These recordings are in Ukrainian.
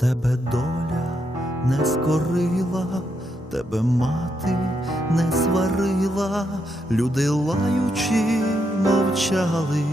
тебе доля не скорила, тебе мати не сварила, люди лаючи мовчали,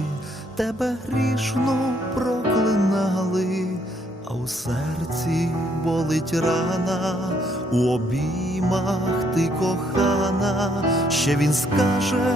тебе грішно проклинали, а у серці болить рана, у обіймах ти кохана, ще він скаже,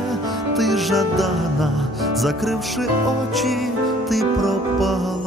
ти жадана, закривши очі, ти пропала.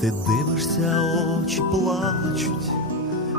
Ти дивишся, очі плачуть,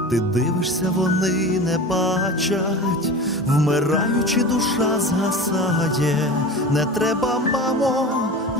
ти дивишся, вони не бачать, вмираючи, душа згасає, не треба, мамо,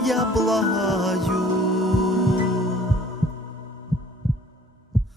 я благаю.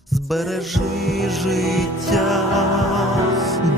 Збережи життя,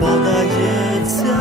бо дається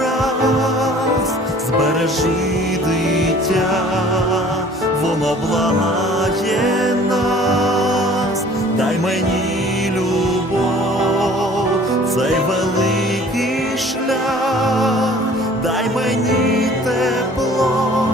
раз, збережи дитя, воно благає нас, дай мені любов, цей великий шлях, дай мені тепло,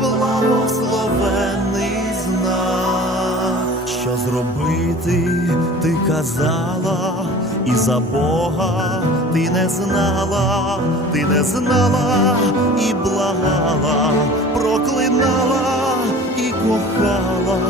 благословений знак, що зробити ти казала, і за Бога ти не знала, ти не знала і благала, проклинала кохала,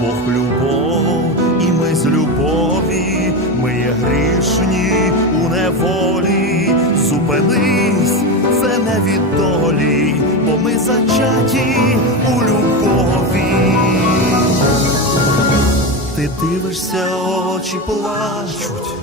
Бог любов, і ми з любові, ми є грішні у неволі, зупинись, це не від долі, бо ми зачаті у любові. Ти дивишся, очі плачуть,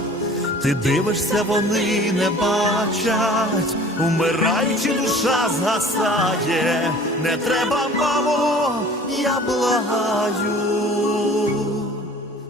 ти дивишся, вони не бачать, умираючи, душа згасає, не треба, мамо, я благаю,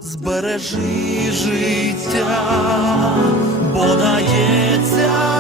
збережи життя, бо дається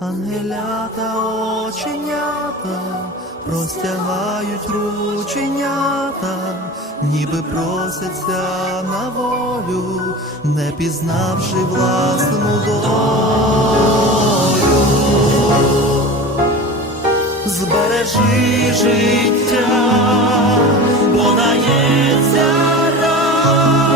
Ангелята оченята простягають рученята, ніби просяться на волю, не пізнавши власну долю. Збережи життя,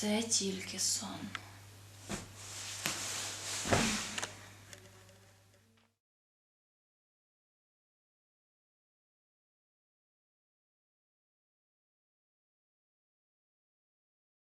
Це тільки сон.